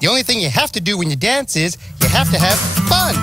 The only thing you have to do when you dance is you have to have fun.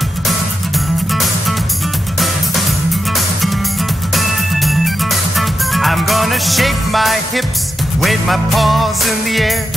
I'm gonna shake my hips, wave my paws in the air.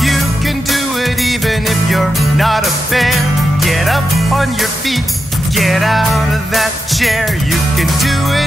You can do it even if you're not a bear. Get up on your feet, get out of that chair. You can do it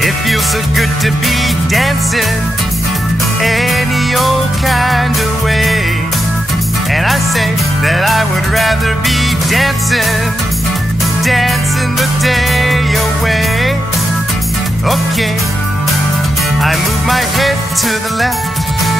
It feels so good to be dancing any old kind of way. And I say that I would rather be dancing, dancing the day away. Okay, I move my head to the left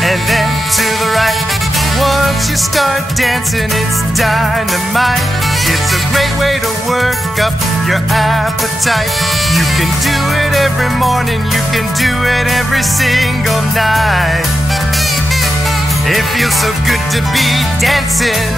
and then to the right. Once you start dancing, it's dynamite. It's a great way to work up your appetite. You can do it every morning, you can do it every single night. It feels so good to be dancing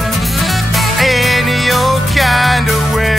any old kind of way.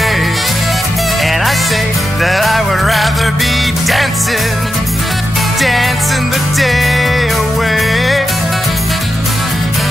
And I say that I would rather be dancing, dancing the day away.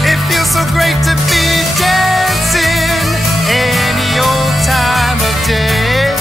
It feels so great to be dancing any old time of day.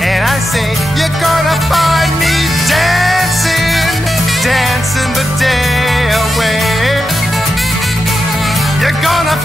And I say, you're gonna find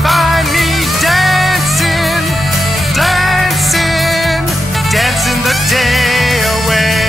find me dancing, dancing, dancing the day away.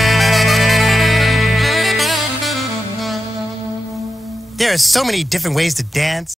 There are so many different ways to dance.